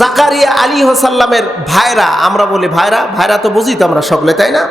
জাকারিয়া আলী হোসাল্লামের ভাইরা, আমরা বলি ভাইরা ভাইরা তো বুঝি তো আমরা সকলে, তাই না?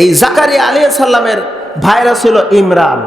এই জাকারিয়া আলী সাল্লামের ভাইরা ছিল ইমরান।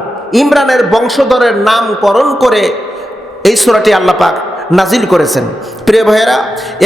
ইমরানের বংশধরের নামকরণ করে এই সুরাটি আল্লাপাক নাজিল করেছেন। প্রিয় ভাইয়েরা,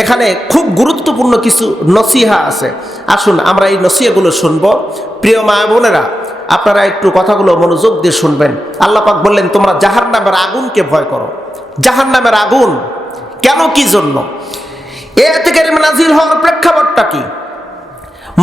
এখানে খুব গুরুত্বপূর্ণ কিছু নসিহা আছে। আসুন, আমরা এই নসিহাগুলো শুনব। প্রিয় মা বোনেরা, আপনারা একটু কথাগুলো মনোযোগ দিয়ে শুনবেন। আল্লাপাক বললেন, তোমরা জাহার নামের আগুনকে ভয় করো। জাহার নামের আগুন কেন কি জন্য? এ থেকে নাজিল হওয়ার প্রেক্ষাপটটা কি?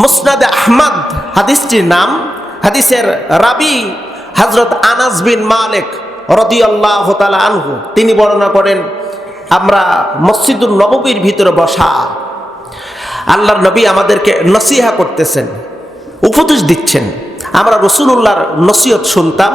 মুসনাদে আহমদ হাদিসটির নাম, হাদিসের রাবি হজরত আনাস বিন মালিক রদি আল্লাহ আনহু, তিনি বর্ণনা করেন, আমরা মসজিদুল নববীর ভিতরে বসা। আল্লাহর নবী আমাদেরকে নসিহা করতেছেন, উপদেশ দিচ্ছেন। আমরা রসুল্লাহর নসিহত শুনতাম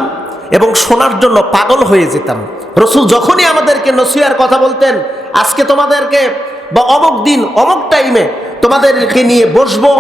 এবং শোনার জন্য পাগল হয়ে যেতাম। রসুল যখনই আমাদেরকে নসিহার কথা বলতেন, আজকে তোমাদেরকে বা অমুক দিন, অমুক টাইমে তোমাদেরকে নিয়ে বসবো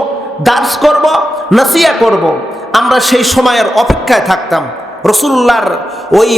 দার্স করব নসিয়া করব। আমরা সেই সময়ের অপেক্ষায় থাকতাম। রসুল্লাহর ওই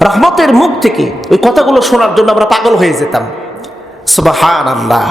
রহমতের মুখ থেকে ওই কথাগুলো শোনার জন্য আমরা পাগল হয়ে যেতাম। সুবাহান আল্লাহ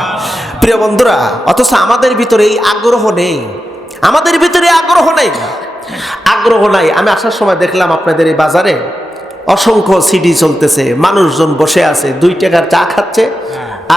প্রিয় বন্ধুরা, অথচ আমাদের ভিতরে এই আগ্রহ নেই। আমাদের ভিতরে আগ্রহ নেই। আগ্রহ নাই। আমি আসার সময় দেখলাম আপনাদের এই বাজারে অসংখ্য সিডি চলতেছে মানুষজন বসে আছে দুই টাকার চা খাচ্ছে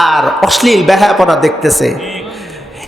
আর অশ্লীল বেহায়াপনা দেখতেছে।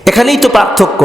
এখানেই তো পার্থক্য।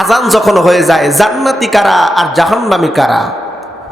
আজান যখন হয়ে যায় জান্নাতি কারা আর জাহান্নামি কারা?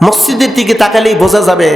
মসজিদের দিকে তাকালেই বোঝা যাবে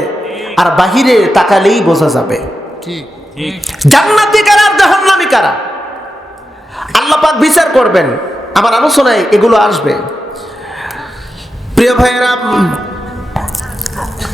আর বাহিরে তাকালেই বোঝা যাবে। ঠিক জান্নাতি কারা আর জাহান্নামি কারা? আল্লাপাক বিচার করবেন। আমার আলোচনায় এগুলো আসবে। প্রিয় ভাইয়েরা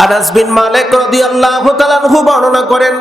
আনাস বিন মালিক রাদিয়াল্লাহু তাআলা আনহু বর্ণনা করেন,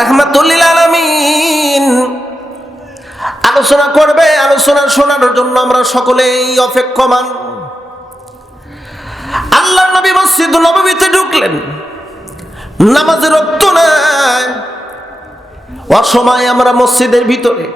রাহমাতুল্লিল আলামিন। আলোচনা করবে, আলোচনা শোনার জন্য আমরা সকলেই অপেক্ষমান। আল্লাহ নবী মসজিদ নববীতে ঢুকলেন। নামাজের রক্ত নাই অসময় আমরা মসজিদের ভিতরে।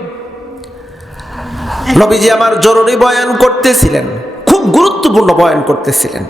নবীজি আমার জরুরি বয়ান করতেছিলেন, খুব গুরুত্বপূর্ণ বয়ান করতেছিলেন।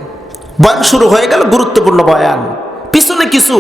বয়ান শুরু হয়ে গেল গুরুত্বপূর্ণ বয়ান। পিছনে কিছু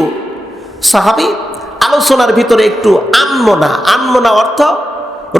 সাহাবি আলোচনার ভিতরে একটু আনমনা আনমনা অর্থ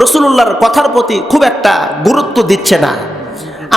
রসুল্লাহর কথার প্রতি খুব একটা গুরুত্ব দিচ্ছে না।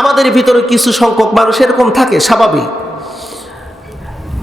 আমাদের ভিতরে কিছু সংখ্যক মানুষ এরকম থাকে, স্বাভাবিক।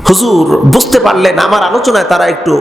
হুজুর, বুঝতে পারলেন আমার আলোচনায় তারা একটু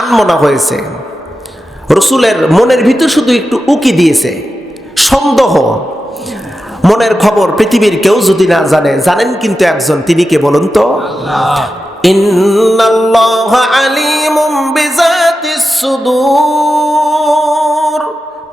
আনমনা হয়েছে। রসুলের মনের ভিতর শুধু একটু উকি দিয়েছে। সন্দেহ মনের খবর পৃথিবীর কেউ যদি না জানে জানেন কিন্তু একজন তিনি কে বলুন তো ইন্নাল্লাহ আলিমুম বিজাতিস সুদূর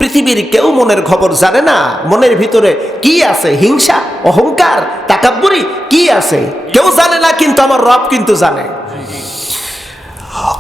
পৃথিবীর কেউ মনের খবর জানে না মনের ভিতরে কি আছে হিংসা অহংকার তাকাব্বুরি কি আছে কেউ জানে না কিন্তু আমার রব কিন্তু জানে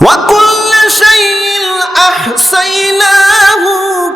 وكل شيء أحصيناه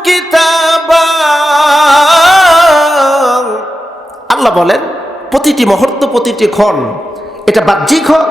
كتابا আল্লাহ বলেন প্রতিটি মুহূর্ত প্রতিটি ক্ষণ এটা বাহ্যিক হোক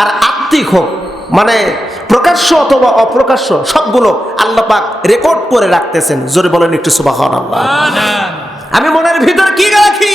আর আত্মিক হোক মানে প্রকাশ্য অথবা অপ্রকাশ্য সবগুলো আল্লাহ পাক রেকর্ড করে রাখতেছেন। জোরে বলেন একটু সুবাহন আল্লাহ আমি মনের ভিতর কি রাখি?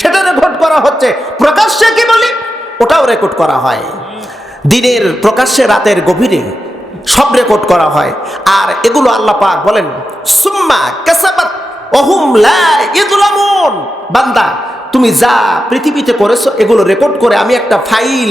সেটা রেকর্ড করা হচ্ছে। প্রকাশ্যে কি বলি? ওটাও রেকর্ড করা হয়। দিনের প্রকাশ্যে রাতের গভীরে সব রেকর্ড করা হয়। আর এগুলো আল্লাহ পাক বলেন সুম্মা কাসাবাত অহুম লা ইযলামুন। বান্দা তুমি যা পৃথিবীতে করেছ, এগুলো রেকর্ড করে আমি একটা ফাইল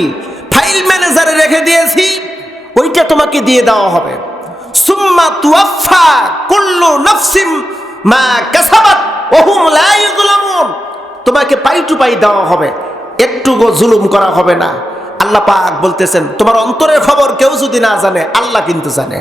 ফাইল ম্যানেজারে রেখে দিয়েছি, ওইটা তোমাকে দিয়ে দেওয়া হবে। সুম্মা তুয়াফা কুল্লু নাফসিম মা কাসাবাত ওহুম লা তোমাকে পাই টু পাই দেওয়া হবে একটু জুলুম করা হবে না। আল্লাহ পাক বলতেছেন, তোমার অন্তরের খবর কেউ যদি না জানে, আল্লাহ কিন্তু জানে।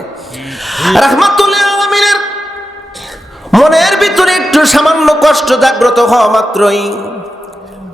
মনের ভিতরে একটু সামান্য কষ্ট জাগ্রত হওয়া মাত্রই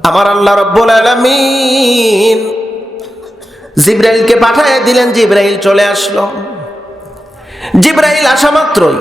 আমার আল্লাহ রব্বুল আলামিন জিব্রাইলকে পাঠায় দিলেন, জিব্রাইল চলে আসলো। জিব্রাইল আসা মাত্রই।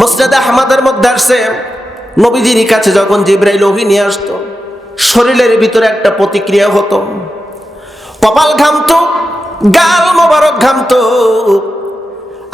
মুসনাদ আহমদের মধ্যে আসছে। নবীজির কাছে যখন জিব্রাইল ওহি নিয়ে আসতো, শরীরের ভিতরে একটা প্রতিক্রিয়া হতো। কপাল ঘামতো, গাল মোবারক ঘামতো।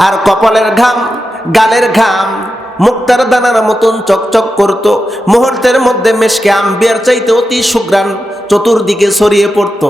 আর কপালের ঘাম, গালের ঘাম মুক্তার দানার মতন চকচক করত। মুহূর্তের মধ্যে মেশকে আম্বিয়ার চাইতে অতি সুগ্রাণ চতুর্দিকে ছড়িয়ে পড়তো।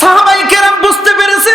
সাহাবাই কেরাম বুঝতে পেরেছে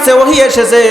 আছে ওহি এসেছে।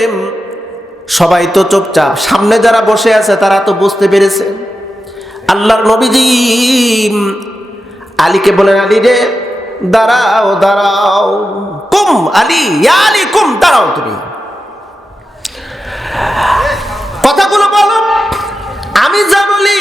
সবাই তো চুপচাপ সামনে যারা বসে আছে তারা তো বুঝতে পেরেছে। আল্লাহর নবীজি আলীকে বলেন আলী রে দাঁড়াও দাঁড়াও। কুম আলী আলী কুম দাঁড়াও তুমি। কথাগুলো বলো। আমি যা বলি,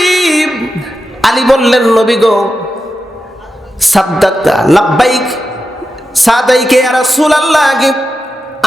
আলী বললেন, নবী গো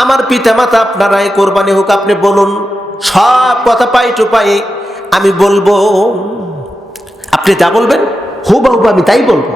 আমার পিতা মাতা আপনারাই কোরবানি হোক, আপনি বলুন, সব কথা পাই টু পাই আমি বলব। আপনি যা বলবেন হুবা হুবা আমি তাই বলব।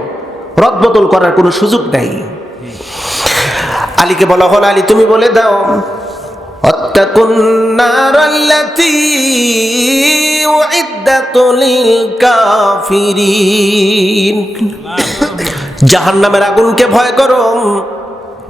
রদবদল করার কোনো সুযোগ নাই। আলীকে বলা হল, আলী, তুমি বলে দাও واتقوا النار التي أعدت للكافرين জাহান্নামের আগুনকে ভয় করো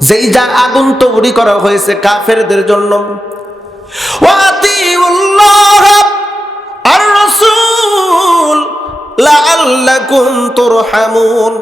যেই যা আগুন তৈরি করা হয়েছে কাফেরদের জন্য ওয়াতিউল্লাহ আর রাসূল লাআল্লাকুম তুরহামুন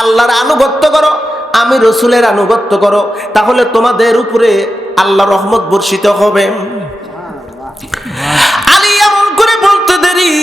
আল্লাহর আনুগত্য করো আমি রসুলের আনুগত্য করো তাহলে তোমাদের উপরে আল্লাহ রহমত বর্ষিত হবে। আলী এমন করে বলতে দেরি।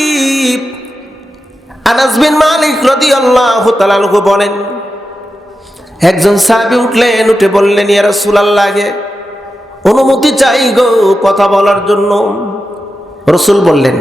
আনাস বিন মালিক রাদিয়াল্লাহু তাআলা আনহু বলেন, একজন সাহাবী উঠলেন, উঠে বললেন, ইয়া রাসূলুল্লাহকে অনুমতি চাই গো কথা বলার জন্য। রসুল বললেন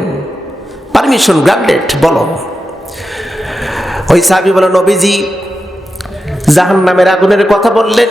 পারমিশন গ্রান্টেড বলো। ওই সাহাবী বলেন নবীজি জাহান নামের আগুনের কথা বললেন।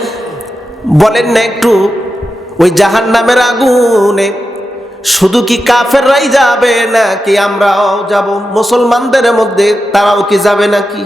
বলেন না একটু। ওই জাহান নামের আগুনে শুধু কি কাফেররাই যাবে নাকি আমরাও যাব? মুসলমানদের মধ্যে তারাও কি যাবে নাকি?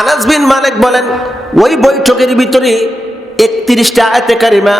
আনাস বিন মালিক বলেন, ওই বৈঠকের ভিতরে একত্রিশটা আয়তে কারিমা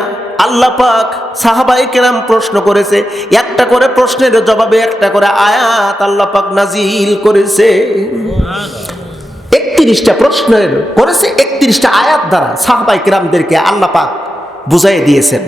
আল্লাহ পাক সাহাবাই কেরাম প্রশ্ন করেছে। একটা করে প্রশ্নের জবাবে একটা করে আয়াত আল্লাহ পাক নাজিল করেছে। একত্রিশটা প্রশ্নের করেছে, একত্রিশটা আয়াত দ্বারা সাহাবাই কেরামদেরকে আল্লাহ পাক বুঝাই দিয়েছেন।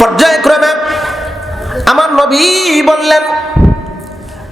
পর্যায়ক্রমে আমার নবী বললেন,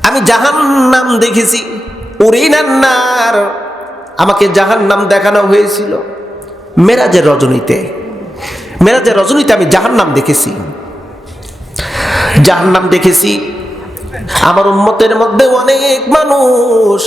আমি জাহান নাম দেখেছি, উরিনান্নার, আমাকে জাহান নাম দেখানো হয়েছিল মেরাজের রজনীতে। মেরাজের রজনীতে আমি জাহান নাম দেখেছি। জাহান নাম দেখেছি, আমার উন্মতের মধ্যে অনেক মানুষ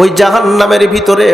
ওই জাহান নামের ভিতরে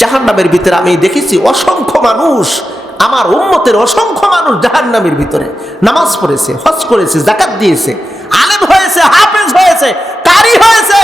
জাহান নামের ভিতরে আমি দেখেছি অসংখ্য মানুষ, আমার উম্মতের অসংখ্য মানুষ জাহান নামের ভিতরে। নামাজ পড়েছে, হজ করেছে জাকাত দিয়েছে, আলেম হয়েছে, হাফেজ হয়েছে, কারি হয়েছে।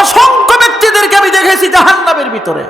অসংখ্য ব্যক্তিদেরকে আমি দেখেছি জাহান নামের ভিতরে।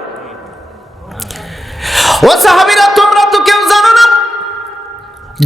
ও সাহাবিরা, তোমরা তো কেউ জানো না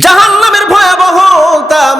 জাহান নামের ভয়াবহ দাম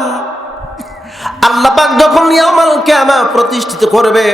আল্লাহ পাক যখন ইয়ামাল কিয়ামা প্রতিষ্ঠিত করবে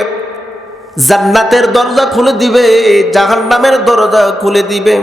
জান্নাতের দরজা খুলে দিবে জাহান্নামের দরজা খুলে দিবে।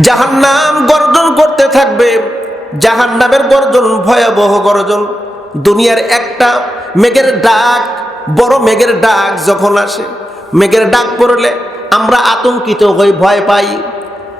জাহান্নাম গর্জন করতে থাকবে জাহান্নামের গর্জন ভয়াবহ গর্জন। দুনিয়ার একটা মেঘের ডাক বড় মেঘের ডাক যখন আসে মেঘের ডাক পড়লে আমরা আতঙ্কিত হই ভয় পাই।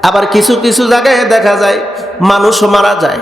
আবার কিছু কিছু জায়গায় দেখা যায় মানুষ মারা যায়।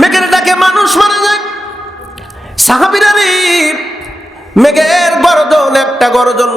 মেঘের ডাকে মানুষ মারা যায়। সাহাবিরা মেঘের গর্জন একটা গর্জন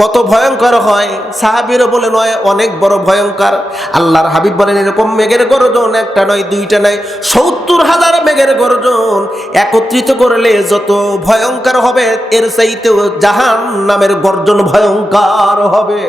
কত ভয়ঙ্কর হয়। সাহাবিরও বলে, নয়, অনেক বড় ভয়ঙ্কর। আল্লাহর হাবিব বলেন, এরকম মেঘের গর্জন, একটা নয়, দুইটা নয়, সত্তর হাজার মেঘের গর্জন। একত্রিত করলে যত ভয়ঙ্কর হবে, এর চাইতেও জাহান নামের গর্জন ভয়ঙ্কর হবে।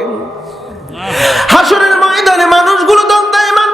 হাসরের ময়দানে মানুষগুলো দ্বন্দ্বায়মান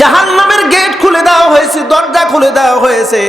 জাহান নামের গেট খুলে দেওয়া হয়েছে, দরজা খুলে দেওয়া হয়েছে।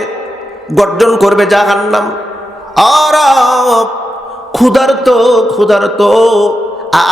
গর্জন করবে জাহান নাম আর ক্ষুধার্ত ক্ষুধার্ত।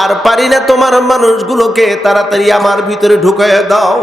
আর পারি না তোমার মানুষগুলোকে তাড়াতাড়ি আমার ভিতরে ঢুকায় দাও।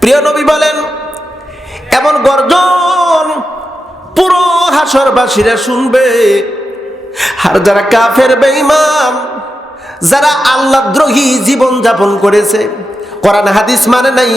প্রিয় নবী বলেন, এমন গর্জন পুরো হাসরবাসীরা শুনবে। আর যারা কাফের, বেঈমান, যারা আল্লাহ দ্রোহী জীবন যাপন করেছে, কোরআন, হাদিস মানে নাই।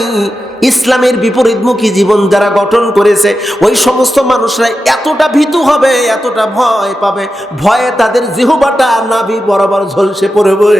ইসলামের বিপরীতমুখী জীবন যারা গঠন করেছে ওই সমস্ত মানুষরা এতটা ভীতু হবে এতটা ভয় পাবে। ভয়ে তাদের জিহবাটা নাভি বরাবর ঝলসে পড়বে।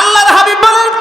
আল্লাহর হাবিব বলেন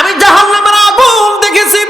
আমি জাহান্নামের আগুন দেখেছি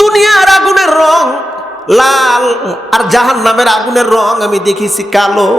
দুনিয়ার আগুনের রং লাল আর জাহান্নামের আগুনের রং আমি দেখেছি কালো।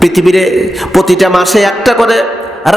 পৃথিবীরে প্রতিটা মাসে একটা করে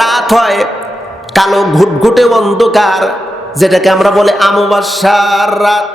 রাত হয় কালো ঘুটঘুটে অন্ধকার, যেটাকে আমরা বলে আমাবাসার রাত।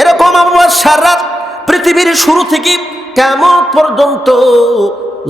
এরকম আমাবাসার রাত পৃথিবীর শুরু থেকে কেমন পর্যন্ত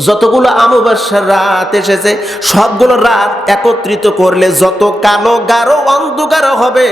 যতগুলো আমাবাসার রাত এসেছে, সবগুলো রাত একত্রিত করলে যত কালো গাঢ় অন্ধকার হবে,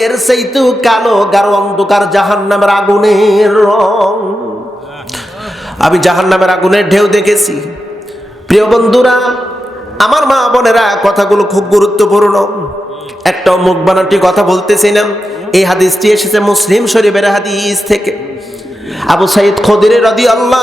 এর সেইতেও কালো গাঢ় অন্ধকার জাহান নামের আগুনের রং। আমি জাহান নামের আগুনের ঢেউ দেখেছি। প্রিয় বন্ধুরা আমার মা বোনেরা কথাগুলো খুব গুরুত্বপূর্ণ। একটা মুখ বানাটি কথা বলতেছিলাম। এই হাদিসটি এসেছে মুসলিম শরীফের হাদিস থেকে। আবু সাইদ খদিরে রদি আল্লাহ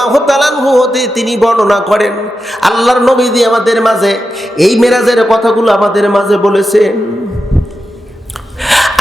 হতে তিনি বর্ণনা করেন, আল্লাহর নবী দিয়ে আমাদের মাঝে, এই মেরাজের কথাগুলো আমাদের মাঝে বলেছেন।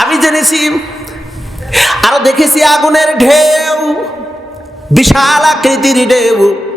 আমি জেনেছি, আরও দেখেছি আগুনের ঢেউ, বিশাল আকৃতির ঢেউ।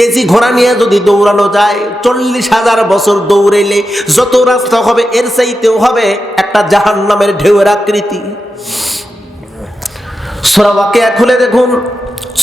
তেজি ঘোড়া নিয়ে যদি দৌড়ানো যায়, চল্লিশ হাজার বছর দৌড়েলে যত রাস্তা হবে, এর চাইতেও হবে একটা জাহান নামের ঢেউয়ের আকৃতি। সুরাওয়াকে খুলে দেখুন।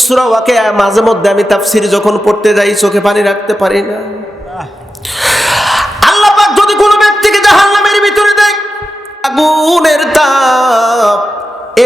সুরাওয়াকে মাঝে মধ্যে আমি তাফসির যখন পড়তে যাই, চোখে পানি রাখতে পারি না। আল্লাহ পাক যদি কোনো ব্যক্তিকে জাহান নামের ভিতরে দেয়, আগুনের তাপ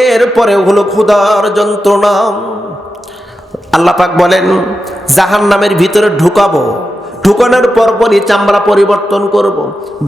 এরপরে হলো ক্ষুধার যন্ত্রণা। আল্লাহ পাক বলেন জাহান নামের ভিতরে ঢুকাবো। ঢুকানোর পরপরই চামড়া পরিবর্তন করব।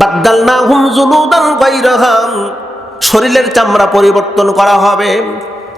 বাদ্দাল না হুম জুলুদান গাইরাহাম শরীরের চামড়া পরিবর্তন করা হবে।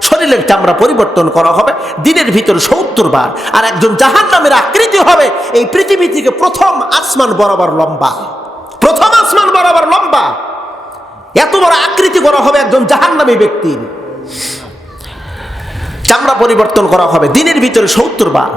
শরীরের চামড়া পরিবর্তন করা হবে। দিনের ভিতরে সত্তর বার আর একজন জাহান নামের আকৃতি হবে। এই পৃথিবী থেকে প্রথম আসমান বরাবর লম্বা। প্রথম আসমান বরাবর লম্বা। এত বড় আকৃতি করা হবে একজন জাহান্নামী ব্যক্তির চামড়া পরিবর্তন করা হবে। দিনের ভিতরে সত্তর বার।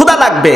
ক্ষুধা লাগবে,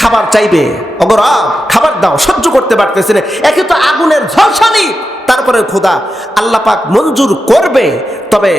খাবার চাইবে অগরা খাবার দাও, সহ্য করতে পারতেছে না। একে তো আগুনের ঝলসানি, তারপরে ক্ষুধা। আল্লাহ পাক মঞ্জুর করবে, তবে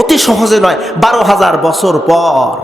অতি সহজে নয়, বারো হাজার বছর পর।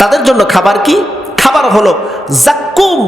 তাদের জন্য খাবার কি? খাবার হলো জাক্কুম।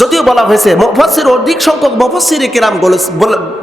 যদিও বলা হয়েছে মফাসির অধিক সংখ্যক মফাসির কেরাম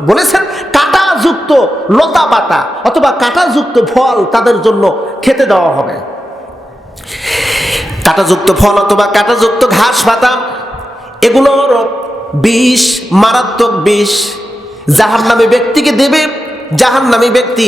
বলেছেন, কাঁটাযুক্ত লতা পাতা অথবা কাঁটাযুক্ত ফল তাদের জন্য খেতে দেওয়া হবে। কাঁটাযুক্ত ফল অথবা কাঁটাযুক্ত ঘাস পাতা এগুলোর বিষ, মারাত্মক বিষ। জাহান নামে ব্যক্তিকে দেবে জাহান নামে ব্যক্তি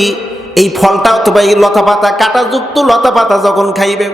এই ফলটা অথবা এই লতা পাতা কাঁটাযুক্ত লতা পাতা যখন খাইবে,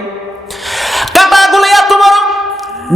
কাঁটাগুলো এত বড়,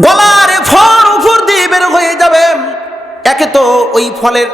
গলারে ফল উপর দিয়ে বের হয়ে যাবে। একে তো ওই ফলের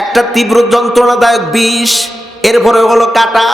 একটা তীব্র যন্ত্রণাদায়ক বিষ, এরপরে হলো কাটা।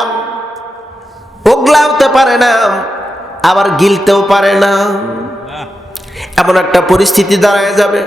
ওগলাতে পারে না। আবার গিলতেও পারে না। এমন একটা পরিস্থিতি দাঁড়ায় যাবে।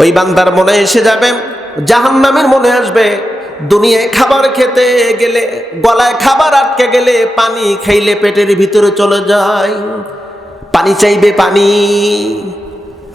ওই বান্দার মনে এসে যাবে জাহান নামের মনে আসবে, দুনিয়ায় খাবার খেতে গেলে, গলায় খাবার আটকে গেলে পানি খাইলে পেটের ভিতরে চলে যায়। পানি চাইবে পানি।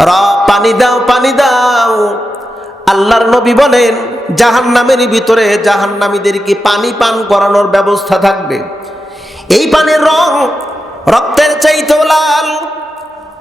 র পানি দাও পানি দাও। আল্লাহর নবী বলেন জাহান নামের ভিতরে জাহান নামীদেরকে পানি পান করানোর ব্যবস্থা থাকবে। এই পানির রং রক্তের চাইতেও লাল,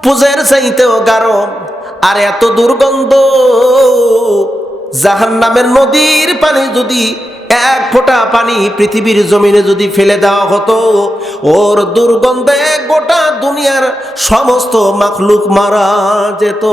পুজের চাইতেও গাঢ়, আর এত দুর্গন্ধ। জাহান নামের নদীর পানি যদি এক ফোঁটা পানি পৃথিবীর জমিনে যদি ফেলে দেওয়া হতো, ওর দুর্গন্ধে গোটা দুনিয়ার সমস্ত মাখলুক মারা যেত।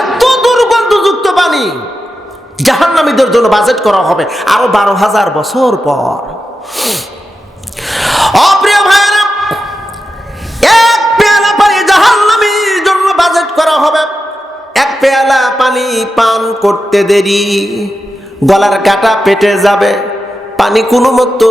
এত দুর্গন্ধযুক্ত পানি জাহান্নামীদের জন্য বাজেট করা হবে আরও বারো হাজার বছর পর। পেয়ালা পানি পান করতে দেরি। গলার কাটা পেটে যাবে, পানি কোনো মতো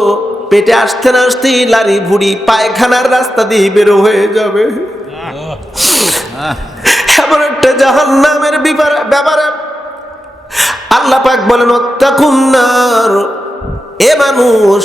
পেটে আসতে না আসতেই লারি ভুড়ি পায়খানার রাস্তা দিয়ে বেরো হয়ে যাবে। এমন একটা জাহান নামের ব্যাপারে। আল্লাহ পাক বলেন অত্যাকুন্নার এ মানুষ,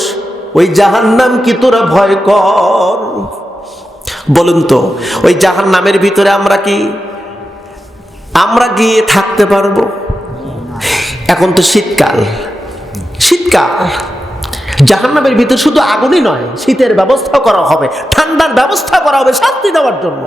ওই জাহান নাম কি তোরা ভয় কর? বলুন তো, ওই জাহান নামের ভিতরে আমরা কি আমরা গিয়ে থাকতে পারব। এখন তো শীতকাল। শীতকাল। জাহান্নামের ভিতরে শুধু আগুনই নয়, শীতের ব্যবস্থা করা হবে, ঠান্ডার ব্যবস্থা করা হবে শান্তি দেওয়ার জন্য।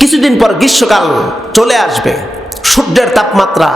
কিছুদিন পর গ্রীষ্মকাল চলে আসবে, সূর্যের তাপমাত্রা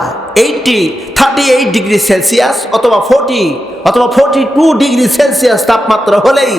eighty thirty eight degree Celsius অথবা ফোর্টি অথবা ফোর্টি টু ডিগ্রি সেলসিয়াস তাপমাত্রা হলেই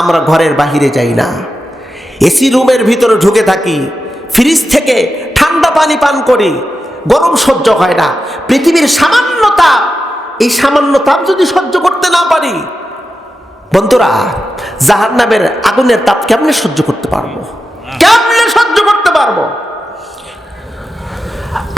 আমরা ঘরের বাহিরে যাই না। এসি রুমের ভিতরে ঢুকে থাকি ফ্রিজ থেকে ঠান্ডা পানি পান করি, গরম সহ্য হয় না। পৃথিবীর সামান্য তাপ এই সামান্য তাপ যদি সহ্য করতে না পারি, বন্ধুরা জাহার নামের আগুনের তাপ কেমনে সহ্য করতে পারব? কেমনে সহ্য করতে পারব?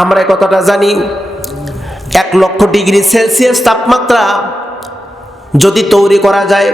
আমরা কথাটা জানি, এক লক্ষ ডিগ্রি সেলসিয়াস তাপমাত্রা যদি তৈরি করা যায়,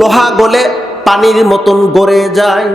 লোহা গলে পানির মতন গড়ে যায়।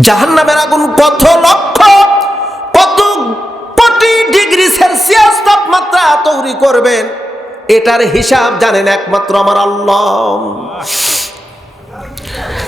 জাহান্নামের আগুন কত লক্ষ, কত কোটি ডিগ্রি সেলসিয়াস তাপমাত্রা তৈরি করবেন? এটার হিসাব জানেন একমাত্র আমার আল্লাহ।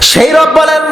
সেই রব বলেন,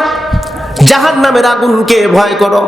জাহান্নামের আগুনকে ভয় করো।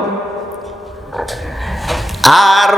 আর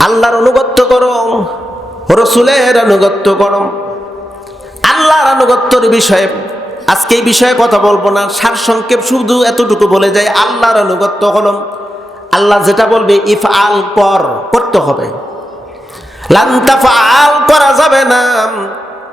আল্লাহর অনুগত্য করো, রসুলের অনুগত্য করো। আল্লাহর আনুগত্যর বিষয়ে আজকে এই বিষয়ে কথা বলব না। সার সংক্ষেপ শুধু এতটুকু বলে যায়, আল্লাহর আনুগত্য হলো আল্লাহ যেটা বলবে ইফ আল কর করতে হবে। লান্তাফা আল করা যাবে না।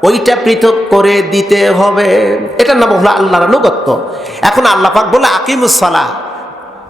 ওইটা পৃথক করে দিতে হবে। এটার নাম হলো আল্লাহর আনুগত্য। এখন আল্লাহ পাক বলে আকিমুসলা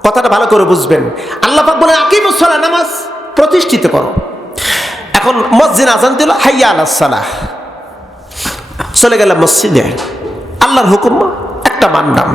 কথাটা ভালো করে বুঝবেন। আল্লাহ পাক বলে আকিমুসলা নামাজ প্রতিষ্ঠিত করো। এখন মসজিদ আজান দিল, হাইয়া আলাহ সালাহ। চলে গেলাম মসজিদে। আল্লাহর হুকুম একটা মানলাম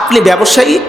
আপনি ব্যবসায়িক,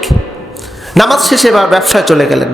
নামাজ শেষে বা ব্যবসায় চলে গেলেন,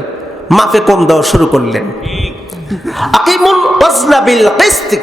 মাপে কম দেওয়া শুরু করলেন। আকিমুল ওয়াজনা বিল কিস্তি।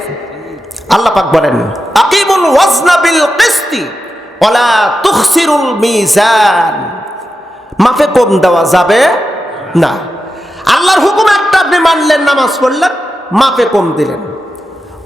আল্লাহ পাক বলেন, আকিমুল ওয়াজনা বিল কিস্তি, ওয়ালা তুখসিরুল মিজান। মাপে কম দেওয়া যাবে না। আল্লাহর হুকুম একটা আপনি মানলেন, নামাজ পড়লেন, মাপে কম দিলেন।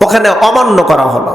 ওখানে অমান্য করা হলো।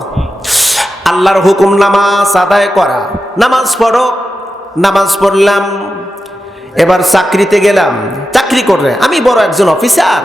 আল্লাহর হুকুম নামাজ আদায় করা। নামাজ পড়ো, নামাজ পড়লাম, এবার চাকরিতে গেলাম। চাকরি করলে আমি বড় একজন অফিসার।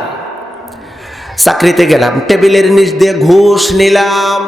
চাকরিতে গেলাম, টেবিলের নিচ দিয়ে ঘুষ নিলাম।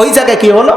ওই জায়গায় কি হলো?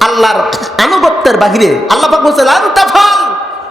আল্লাহর আনুগত্যের বাহিরে আল্লাহ পাক বলছে লান তাফাল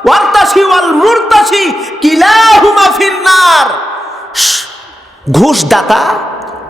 ওয়ারতাসি ওয়াল মুরতাসি কিলাহুমা ফিন্নার। ঘুষ দাতা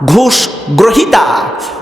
ঘুষ গ্রহিতা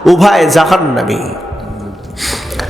উভয় জাহান্নামী।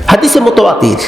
হাদিসে মোতোয়াতির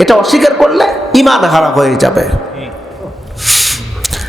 এটা অস্বীকার করলে ইমান হারা হয়ে যাবে।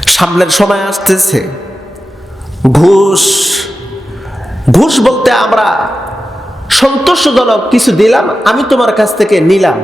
সামনের সময় আসতেছে। ঘুষ। ঘুষ বলতে আমরা সন্তোষজনক কিছু দিলাম, আমি তোমার কাছ থেকে নিলাম।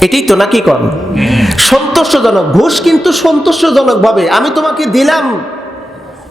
এটাই তো নাকি কন? সন্তোষজনক। ঘুষ কিন্তু সন্তোষজনক ভাবে আমি তোমাকে দিলাম,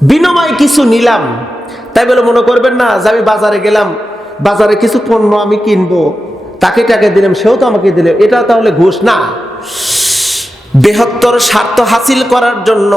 বিনিময় কিছু নিলাম। তাই বলে মনে করবেন না যে আমি বাজারে গেলাম বাজারে কিছু পণ্য আমি কিনবো, তাকে টাকা দিলাম, সেও তো আমাকে দিলে। এটা তাহলে ঘুষ না? বৃহত্তর স্বার্থ হাসিল করার জন্য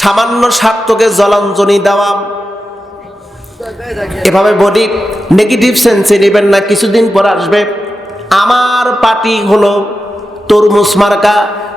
সামান্য স্বার্থকে জলাঞ্জলি দেওয়া। এভাবে বলি নেগেটিভ সেন্সে নেবেন না, কিছুদিন পর আসবে। আমার পার্টি হলো তরমুজ মার্কা।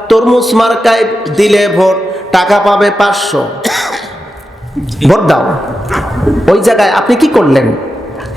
তরমুজ মার্কায় দিলে ভোট, টাকা পাবে পাঁচশো। ভোট দাও। ওই জায়গায় আপনি কি করলেন?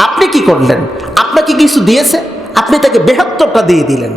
আপনি কি করলেন? আপনাকে কিছু দিয়েছে? আপনি তাকে বেহাত্তরটা দিয়ে দিলেন।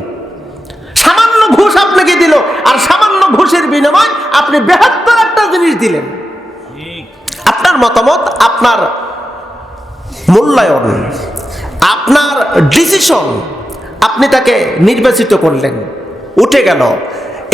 সামান্য ঘুষ আপনাকে দিল, আর সামান্য ঘুষের বিনিময় আপনি বেহাত্তর একটা জিনিস দিলেন। আপনার মতামত, আপনার মূল্যায়ন, আপনার ডিসিশন আপনি তাকে নির্বাচিত করলেন। উঠে গেল,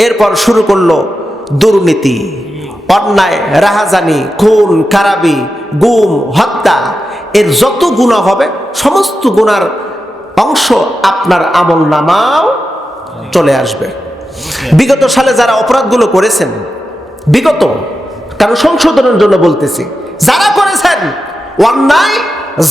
এরপর শুরু করল দুর্নীতি। অন্যায় রাহাজানি, খুন, খারাপি, গুম, হত্যা, এর যত গুণা হবে, সমস্ত গুণার অংশ আপনার আমল নামাও চলে আসবে। বিগত সালে যারা অপরাধগুলো করেছেন, বিগত, কারণ সংশোধনের জন্য বলতেছি, যারা করেছেন, অন্যায়,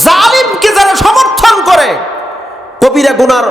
জালিমকে যারা সমর্থন করে, কবিরা গুনার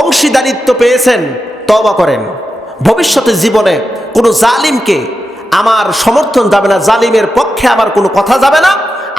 অংশীদারিত্ব পেয়েছেন তবা করেন। ভবিষ্যতে জীবনে কোনো জালিমকে আমার সমর্থন যাবে না, জালিমের পক্ষে আমার কোনো কথা যাবে না,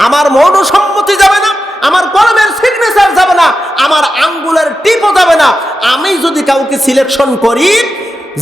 আমার মৌন সম্মতি যাবে না, আমার কলমের সিগনেচার যাবে না, আমার আঙ্গুলের টিপও যাবে না। আমি যদি কাউকে সিলেকশন করি,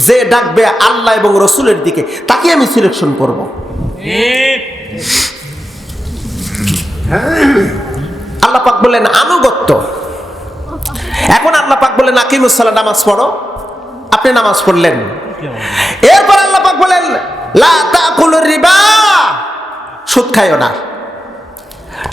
যে ডাকবে আল্লাহ এবং রসুলের দিকে, তাকে আমি সিলেকশন করব। আল্লাহ পাক বললেন, আনুগত্য। এখন আল্লাহ পাক বললেন আকিমুসাল্লাহ নামাজ পড়ো। আপনি নামাজ পড়লেন। এরপর আল্লাহ পাক বলেন রিবা। সুদ খাইও না।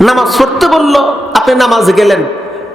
নামাজ পড়তে বলল, আপনি নামাজ গেলেন।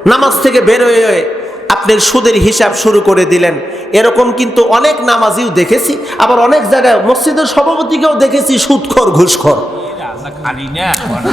নামাজ থেকে বের হয়ে আপনার সুদের হিসাব শুরু করে দিলেন। এরকম কিন্তু অনেক নামাজিও দেখেছি, আবার অনেক জায়গায় মসজিদের সভাপতিকেও দেখেছি, সুদখোর, ঘুষখোর।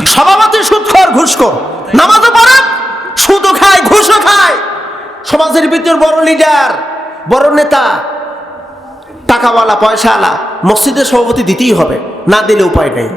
সভাপতি সুদখোর, ঘুষখোর। নামাজও পড়ে, সুদও খায়, ঘুষও খায়। সমাজের ভিতর বড় লিডার বড় নেতা টাকাওয়ালা, পয়সাওয়ালা মসজিদের সভাপতি দিতেই হবে, না দিলে উপায় নেই।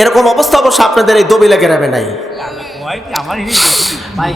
এরকম অবস্থা অবশ্য আপনাদের এই দবিলা গ্রামে নাই।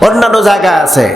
অন্যান্য জায়গা আছে।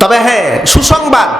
তবে হ্যাঁ সুসংবাদ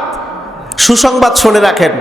সুসংবাদ শুনে রাখেন,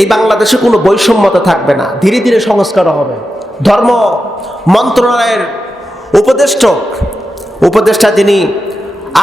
এই বাংলাদেশে কোনো বৈষম্যতা থাকবে না, ধীরে ধীরে সংস্কার হবে। ধর্ম মন্ত্রণালয়ের উপদেষ্টক উপদেষ্টা যিনি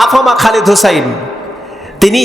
আফামা খালিদ হোসাইন, তিনি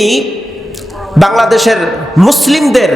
বাংলাদেশের মুসলিমদের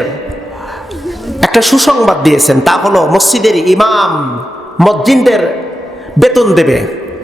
একটা সুসংবাদ দিয়েছেন, তা হলো মসজিদের ইমাম মসজিদদের বেতন দেবে।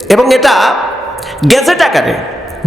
এবং এটা গ্যাজেট আকারে,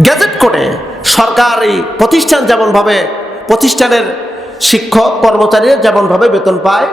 গ্যাজেট করে সরকারি প্রতিষ্ঠান যেমনভাবে, প্রতিষ্ঠানের শিক্ষক কর্মচারীরা যেমনভাবে বেতন পায়,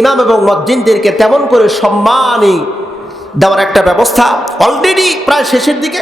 ইমাম এবং মসজিদদেরকে তেমন করে সম্মানই দেওয়ার একটা ব্যবস্থা। অলরেডি প্রায় শেষের দিকে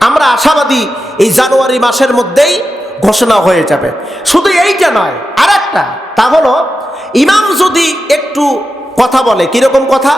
আমরা আশাবাদী এই জানুয়ারি মাসের মধ্যেই ঘোষণা হয়ে যাবে। শুধু এইটা নয় আর একটা তা হলো, ইমাম যদি একটু কথা বলে, কীরকম কথা?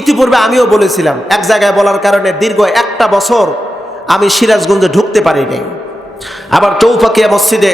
ইতিপূর্বে আমিও বলেছিলাম, এক জায়গায় বলার কারণে দীর্ঘ একটা বছর আমি সিরাজগঞ্জে ঢুকতে পারিনি। আবার চৌফাকিয়া মসজিদে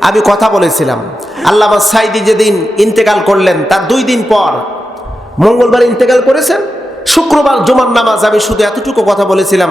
আমি কথা বলেছিলাম। আল্লামা সাইদি যেদিন ইন্তেকাল করলেন, তার দুই দিন পর মঙ্গলবার ইন্তেকাল করেছেন, শুক্রবার জুমার নামাজ আমি শুধু এতটুকু কথা বলেছিলাম,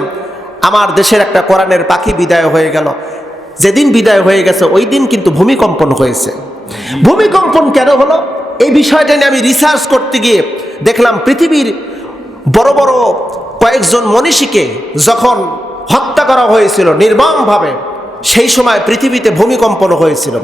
আমার দেশের একটা কোরআনের পাখি বিদায় হয়ে গেল। যেদিন বিদায় হয়ে গেছে, ওই দিন কিন্তু ভূমিকম্পন হয়েছে। ভূমিকম্পন কেন হলো? এই বিষয়টা নিয়ে আমি রিসার্চ করতে গিয়ে দেখলাম পৃথিবীর বড় বড় কয়েকজন মনীষীকে যখন হত্যা করা হয়েছিল নির্মমভাবে, সেই সময় পৃথিবীতে ভূমিকম্পন হয়েছিল।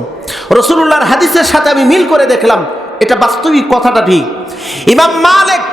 রসুল্লাহর হাদিসের সাথে আমি মিল করে দেখলাম, এটা বাস্তবিক কথাটা ঠিক। ইমাম মালিক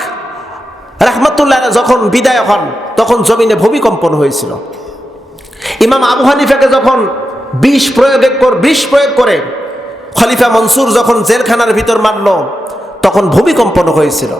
রহমতুল্লাহ যখন বিদায় হন, তখন জমিনে ভূমিকম্পন হয়েছিল। ইমাম আবু হানিফাকে যখন বিষ প্রয়োগ বিষ প্রয়োগ করে খলিফা মনসুর যখন জেলখানার ভিতর মারল, তখন ভূমিকম্পন হয়েছিল।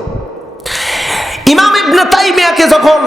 ইমাম ইবনে তাইমিয়াকে যখন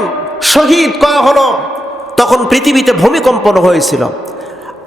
শহীদ করা হলো, তখন পৃথিবীতে ভূমিকম্পন হয়েছিল।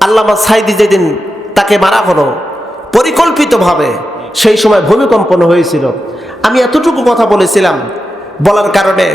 আল্লামা সাইদি যেদিন তাকে মারা হলো, পরিকল্পিতভাবে সেই সময় ভূমিকম্পন হয়েছিল। আমি এতটুকু কথা বলেছিলাম, বলার কারণে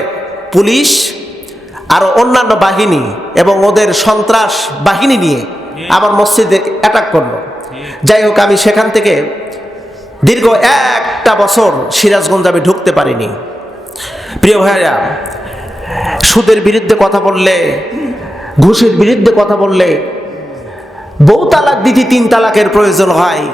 পুলিশ আরও অন্যান্য বাহিনী এবং ওদের সন্ত্রাস বাহিনী নিয়ে আমার মসজিদে অ্যাটাক করল। যাই হোক আমি সেখান থেকে দীর্ঘ একটা বছর সিরাজগঞ্জ আমি ঢুকতে পারিনি। প্রিয় ভাইয়া সুদের বিরুদ্ধে কথা বললে ঘুষের বিরুদ্ধে কথা বললে বউ তালাক দিতে তিন তালাকের প্রয়োজন হয়।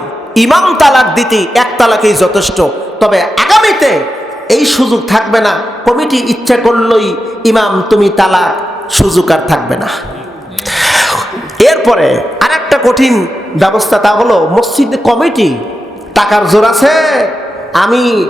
ইমাম তালাক দিতে এক তালাকেই যথেষ্ট। তবে আগামীতে এই সুযোগ থাকবে না। কমিটি ইচ্ছা করলেই ইমাম তুমি তালাক সুযোগ আর থাকবে না। এরপরে আর একটা কঠিন ব্যবস্থা তা হলো মসজিদ কমিটি, টাকার জোর আছে। আমি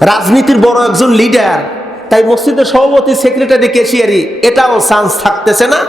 রাজনীতির বড় একজন লিডার তাই মসজিদের সভাপতি সেক্রেটারি কেশিয়ারি, এটাও চান্স থাকতেছে না।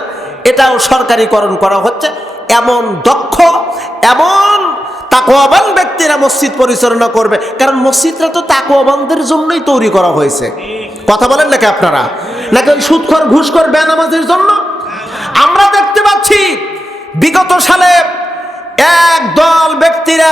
এটাও সরকারিকরণ করা হচ্ছে। এমন দক্ষ, এমন তাকোয়াবান ব্যক্তিরা মসজিদ পরিচালনা করবে। কারণ মসজিদটা তো তাকোয়াবানদের জন্যই তৈরি করা হয়েছে। কথা বলেন নাকি আপনারা? নাকি ওই সুদখর ঘুষখর বেনামাজের জন্য? আমরা দেখতে পাচ্ছি বিগত সালে এক দল ব্যক্তিরা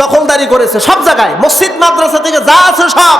দখলদারি করেছে, সব জায়গায়। মসজিদ, মাদ্রাসা থেকে যা আছে সব।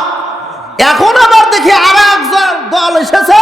এখন আবার দেখি আর একজন দল এসেছে,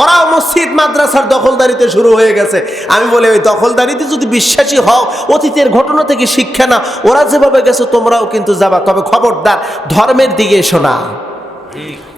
ওরাও মসজিদ, মাদ্রাসার দখলদারিতে শুরু হয়ে গেছে। আমি বলি, ওই দখলদারিতে যদি বিশ্বাসী হও, অতীতের ঘটনা থেকে শিক্ষা না ওরা যেভাবে গেছে, তোমরাও কিন্তু যাবা। তবে খবরদার, ধর্মের দিকে এসো না।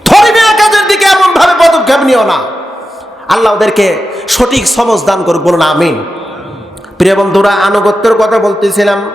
ধর্মীয় কাজের দিকে এমন ভাবে পদক্ষেপ নিও না। আল্লাহ ওদেরকে সঠিক সমজ দান করুক, বলুন, আমিন। প্রিয় বন্ধুরা আনুগত্যের কথা বলতেছিলাম।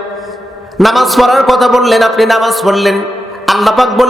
নামাজ পড়ার কথা বললেন আপনি নামাজ পড়লেন। আল্লাপাক বললেন